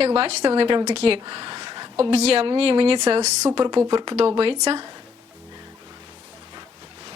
Як бачите, вони прям такі об'ємні, і мені це супер-пупер подобається.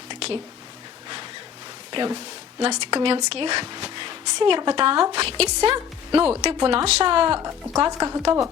Такі. Прям Настя Кам'янських. Сеньор Потап. І все. Ну, типу, наша укладка готова.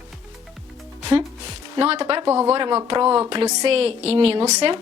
Ну, а тепер поговоримо про плюси і мінуси.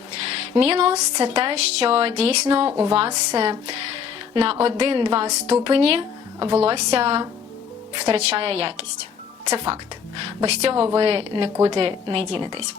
Мінус це те, що дійсно у вас е, на 1-2 ступені волосся втрачає якість. Це факт. Без цього ви нікуди не дінетесь.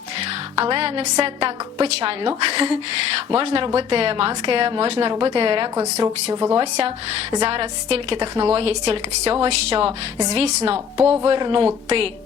Але не все так печально. можна робити маски, можна робити реконструкцію волосся. Зараз стільки технологій, стільки всього, що, звісно, повернути е,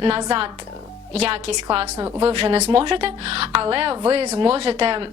назад якість класну ви вже не зможете, але ви зможете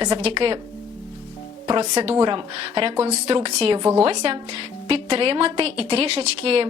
завдяки процедурам реконструкції волосся підтримати і трішечки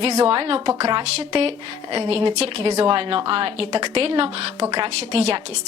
візуально покращити, е, і не тільки візуально, а і тактильно покращити якість.